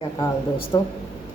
ਅਕਾਲ ਦੋਸਤੋ।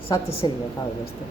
ਸਤਿ ਸ੍ਰੀ ਅਕਾਲ ਦੋਸਤੋ।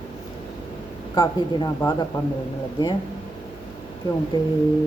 ਕਾਫੀ ਦਿਨਾਂ ਬਾਅਦ ਆਪਾਂ ਮਿਲਣ ਲੱਗੇ ਆ ਕਿਉਂਕਿ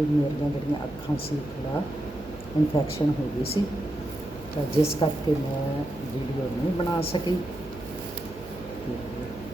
ਮੇਰੀਆਂ ਜਿਹੜੀਆਂ ਅੱਖਾਂ ਸੀ ਥੋੜਾ ਇਨਫੈਕਸ਼ਨ ਹੋ ਗਈ ਸੀ। ਤਾਂ ਜਿਸ ਕਰਕੇ ਮੈਂ ਵੀਡੀਓ ਨਹੀਂ ਬਣਾ ਸਕੀ।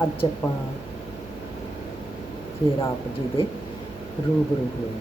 ਅੱਜ ਆਪਾਂ ਫਿਰ ਆਪ ਜੀ ਦੇ ਰੂਬਰੂ ਹੋਏ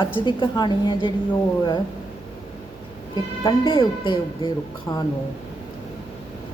ਅੱਜ ਦੀ ਕਹਾਣੀ ਹੈ ਜਿਹੜੀ ਉਹ ਹੈ ਕਿ ਕੰਢੇ ਉੱਤੇ ਉੱਗੇ ਰੁੱਖਾਂ ਨੂੰ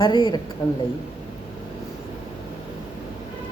ਹਰੇ ਰੱਖਣ ਲਈ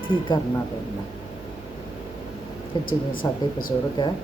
ਕੀ ਕਰਨਾ ਪੈਂਦਾ? ਕਿ ਜਿਵੇਂ ਸਾਡੇ ਬਜ਼ੁਰਗ ਹੈ,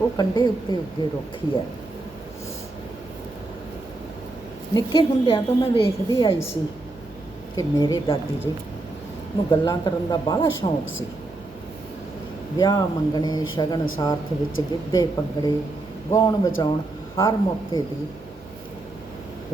ਉਹ ਕੰਢੇ ਉੱਤੇ ਉੱਗੇ ਰੁੱਖ ਹੀ। ਹੈ ਨਿੱਕੇ ਹੁੰਦਿਆਂ ਤੋਂ ਮੈਂ ਵੇਖਦੀ ਆਈ ਸੀ ਕਿ ਮੇਰੇ ਦਾਦੀ ਜੀ ਨੂੰ ਗੱਲਾਂ ਕਰਨ ਦਾ ਬਾਹਲਾ ਸ਼ੌਂਕ ਸੀ। ਵਿਆਹ ਮੰਗਣੇ, ਸ਼ਗਨ ਸਾਰਥ ਵਿੱਚ ਗਿੱਧੇ ਪੰਗੜੇ ਗਾਉਣ ਵਜਾਉਣ ਹਰ ਮੌਕੇ ਦੀ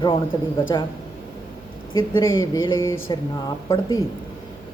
ਰੌਣਕ ਦੀ ਵਜ੍ਹਾ ਕਿਧਰੇ ਵੇਲੇ ਸਿਰ ਨਾ ਪੜਦੀ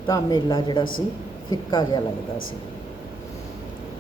ਤਾਂ ਮੇਲਾ ਜਿਹੜਾ ਸੀ ਫਿੱਕਾ ਜਿਹਾ ਲੱਗਦਾ ਸੀ।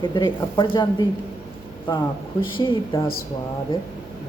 ਕਿਧਰੇ ਅੱਪੜ ਜਾਂਦੀ ਤਾਂ ਖੁਸ਼ੀ ਦਾ ਸਵਾਦ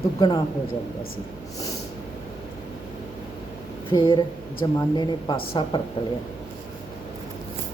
ਦੁੱਗਣਾ ਹੋ ਜਾਂਦਾ ਸੀ। ਫਿਰ ਜ਼ਮਾਨੇ ਨੇ ਪਾਸਾ ਪਰਤ ਲਿਆ।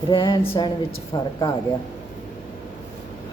ਰਹਿਣ ਸਹਿਣ ਵਿੱਚ ਫ਼ਰਕ ਆ ਗਿਆ।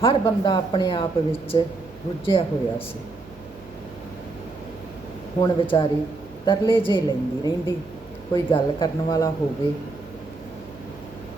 ਹਰ ਬੰਦਾ ਆਪਣੇ ਆਪ ਵਿੱਚ ਰੁੱਝਿਆ ਹੋਇਆ ਸੀ। ਹੁਣ ਵਿਚਾਰੀ ਤਰਲੇ ਜੇ ਲੈਂਦੀ ਰਹਿੰਦੀ, ਕੋਈ ਗੱਲ ਕਰਨ ਵਾਲਾ ਹੋਵੇ।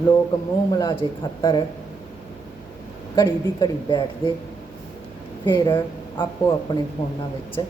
ਲੋਕ ਮੂੰਹ ਮਲਾਜੇ ਖਾਤਰ ਘੜੀ ਦੀ ਘੜੀ ਬੈਠਦੇ, ਫਿਰ ਆਪੋ ਆਪਣੇ ਫੋਨਾਂ ਵਿੱਚ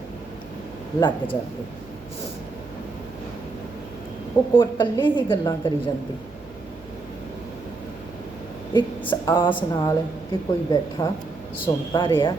ਲੱਗ ਜਾਂਦੇ। ਉਹ ਕੋਈ ਇਕੱਲੀ ਹੀ ਗੱਲਾਂ ਕਰੀ ਜਾਂਦੀ। ਇੱਕ ਆਸ ਨਾਲ ਕਿ ਕੋਈ ਬੈਠਾ ਸੁਣਦਾ ਰਿਹਾ,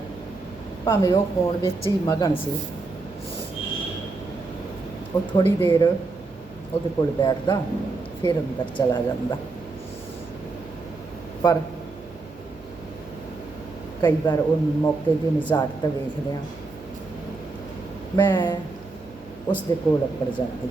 ਭਾਵੇਂ ਉਹ ਫੋਨ ਵਿੱਚ ਹੀ ਮਗਨ ਸੀ। ਉਹ ਥੋੜੀ ਦੇਰ ਉਹਦੇ ਕੋਲ ਬੈਠਦਾ, ਫਿਰ ਅੰਦਰ ਚਲਾ ਜਾਂਦਾ। ਪਰ ਕਈ ਵਾਰ ਉਹ ਮੌਕੇ ਦੀ ਨਜ਼ਾਕਤ ਵੇਖਦੇ ਆ ਮੈਂ ਉਸ ਦੇ ਕੋਲ ਅੱਪੜ ਜਾਂਦੀ।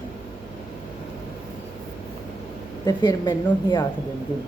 ਤੇ ਫਿਰ ਮੈਨੂੰ ਹੀ ਆਖ ਦਿੰਦੀ।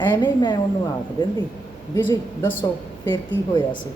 ਐਵੇਂ ਮੈਂ ਉਹਨੂੰ ਆਖ ਦਿੰਦੀ, ਵੀ ਜੀ ਦੱਸੋ, ਫਿਰ ਕੀ ਹੋਇਆ ਸੀ?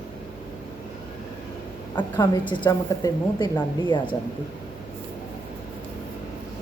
ਅੱਖਾਂ ਵਿੱਚ ਚਮਕ ਤੇ ਮੂੰਹ ਤੇ ਲਾਲੀ ਆ ਜਾਂਦੀ।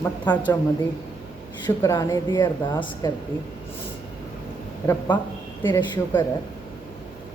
ਮੱਥਾ ਚੁੰਮਦੀ, ਸ਼ੁਕਰਾਨੇ ਦੀ ਅਰਦਾਸ ਕਰਦੀ। ਰੱਬਾ, ਤੇਰੇ ਸ਼ੁਕਰ ਹੈ।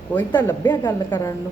ਕੋਈ ਤਾਂ ਲੱਭਿਆ ਗੱਲ ਕਰਨ ਨੂੰ?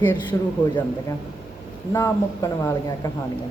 ਫਿਰ ਸ਼ੁਰੂ ਹੋ ਜਾਂਦੀਆਂ, ਨਾ ਮੁੱਕਣ ਵਾਲੀਆਂ ਕਹਾਣੀਆਂ।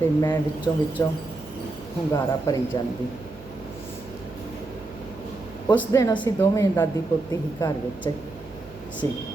ਤੇ ਮੈਂ ਵਿੱਚੋਂ ਵਿੱਚੋਂ ਹੁੰਗਾਰਾ ਭਰੀ ਜਾਂਦੀ। ਉਸ ਦਿਨ ਅਸੀਂ ਦੋਵੇਂ ਦਾਦੀ ਪੋਤੀ ਹੀ ਘਰ ਵਿੱਚ ਸੀ।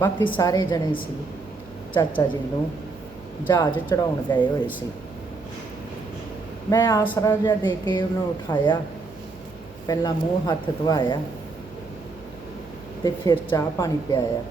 ਬਾਕੀ ਸਾਰੇ ਜਣੇ ਸੀ। ਚਾਚਾ ਜੀ ਨੂੰ ਜਹਾਜ਼ ਚੜਾਉਣ ਗਏ ਹੋਏ ਸੀ। ਮੈਂ ਆਸਰਾ ਜਿਹਾ ਦੇ ਕੇ ਉਹਨੂੰ ਉਠਾਇਆ। ਪਹਿਲਾਂ ਮੂੰਹ ਹੱਥ ਧਵਾਇਆ ਤੇ ਫਿਰ ਚਾਹ ਪਾਣੀ ਪਿਆਇਆ।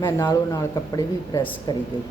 ਮੈਂ ਨਾਲੋਂ ਨਾਲ ਕੱਪੜੇ ਵੀ ਪ੍ਰੈਸ ਕਰੀ ਗਈ।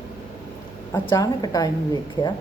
ਅਚਾਨਕ ਟਾਈਮ ਵੇਖਿਆ,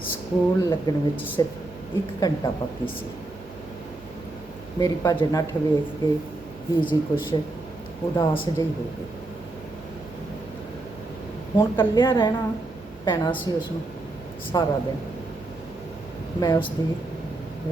ਸਕੂਲ ਲੱਗਣ ਵਿੱਚ ਸਿਰਫ 1 ਘੰਟਾ ਬਾਕੀ ਸੀ। ਮੇਰੀ ਭੱਜ ਨੱਠ ਵੇਖ ਕੇ ਹੀ ਜੀ ਕੁਛ ਉਦਾਸ ਜਿਹੀ ਹੋ ਗਈ। ਹੁਣ ਕੱਲਿਆ ਰਹਿਣਾ ਪੈਣਾ ਸੀ ਉਸ ਨੂੰ ਸਾਰਾ ਦਿਨ। ਮੈਂ ਉਸ ਦੀ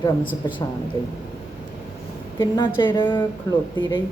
ਰਮਜ਼ ਪਛਾਣ ਗਈ। ਕਿੰਨਾ ਚਿਰ ਖਲੋਤੀ ਰਹੀ,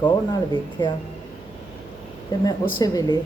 ਗੌਰ ਨਾਲ ਵੇਖਿਆ ਤੇ ਮੈਂ ਉਸੇ ਵੇਲੇ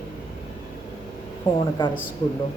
ਫੋਨ ਕਰ ਸਕੂਲੋਂ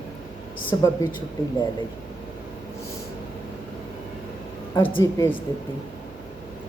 ਸਬੱਬੀ ਛੁੱਟੀ ਲੈ ਲਈ। ਅਰਜੀ ਭੇਜ ਦਿੱਤੀ।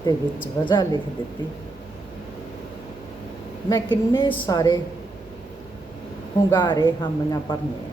ਤੇ ਵਿੱਚ ਵਜ੍ਹਾ ਲਿਖ ਦਿੱਤੀ। ਮੈਂ ਕਿੰਨੇ ਸਾਰੇ ਹੁੰਗਾਰੇ ਹਾਮੀਆਂ ਭਰਨੇ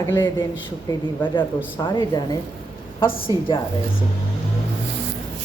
ਅਗਲੇ ਦਿਨ ਛੁੱਟੀ ਦੀ ਵਜ੍ਹਾ ਤੋਂ ਸਾਰੇ ਜਾਣੇ ਹੱਸੀ ਜਾ ਰਹੇ ਸੀ।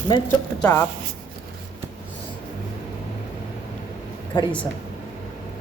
ਮੈਂ ਚੁੱਪਚਾਪ ਖੜੀ ਸਾਂ,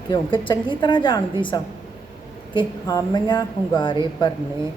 ਕਿਉਂਕਿ ਚੰਗੀ ਤਰ੍ਹਾਂ ਜਾਣਦੀ ਸਾਂ ਕਿ ਹਾਮੀਆਂ ਹੁੰਗਾਰੇ ਭਰਨੇ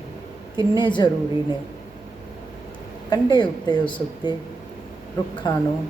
ਕਿੰਨੇ ਜ਼ਰੂਰੀ ਨੇ। ਕੰਢੇ ਉੱਤੇ ਉਸ ਉੱਤੇ ਰੁੱਖਾਂ ਨੂੰ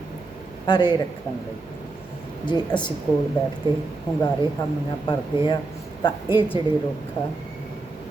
ਹਰੇ ਰੱਖਣ ਲਈ। ਜੇ ਅਸੀਂ ਕੋਲ ਬੈਠ ਕੇ ਹੁੰਗਾਰੇ ਹਾਮੀਆਂ ਭਰਦੇ ਆ, ਤਾਂ ਇਹ ਜਿਹੜੇ ਰੁੱਖ ਆ,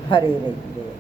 ਹਰੇ ਰਹਿੰਦੇ ਆ।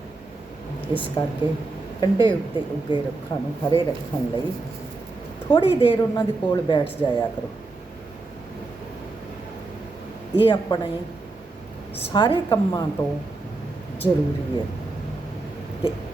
ਇਸ ਕਰਕੇ ਕੰਢੇ ਉੱਤੇ ਉੱਗੇ ਰੁੱਖਾਂ ਨੂੰ ਹਰੇ ਰੱਖਣ ਲਈ ਥੋੜੀ ਦੇਰ ਉਹਨਾਂ ਦੇ ਕੋਲ ਬੈਠ ਜਾਇਆ ਕਰੋ। ਇਹ ਆਪਣੇ ਸਾਰੇ ਕੰਮਾਂ ਤੋਂ ਜ਼ਰੂਰੀ ਹੈ।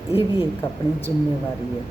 ਇਹ ਵੀ ਇੱਕ ਆਪਣੀ ਜ਼ਿੰਮੇਵਾਰੀ ਹੈ।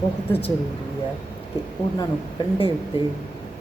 ਬਹੁਤ ਜ਼ਰੂਰੀ ਹੈ ਤੇ ਉਹਨਾਂ ਨੂੰ ਕੰਢੇ ਉੱਤੇ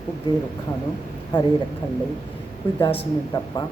ਉੱਗੇ ਰੁੱਖਾਂ ਨੂੰ ਹਰੇ ਰੱਖਣ ਲਈ ਕੋਈ 10 ਮਿੰਟ ਆਪਾਂ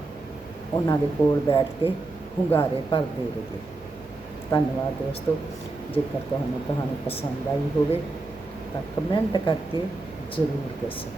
ਉਹਨਾਂ ਦੇ ਕੋਲ ਬੈਠ ਕੇ ਹੁੰਗਾਰੇ ਭਰਦੇ ਰਹੀਏ। ਧੰਨਵਾਦ ਦੋਸਤੋ, ਜੇਕਰ ਤੁਹਾਨੂੰ ਕਹਾਣੀ ਪਸੰਦ ਆਈ ਹੋਵੇ ਤਾਂ ਕਮੈਂਟ ਕਰਕੇ ਜ਼ਰੂਰ ਦੱਸੋ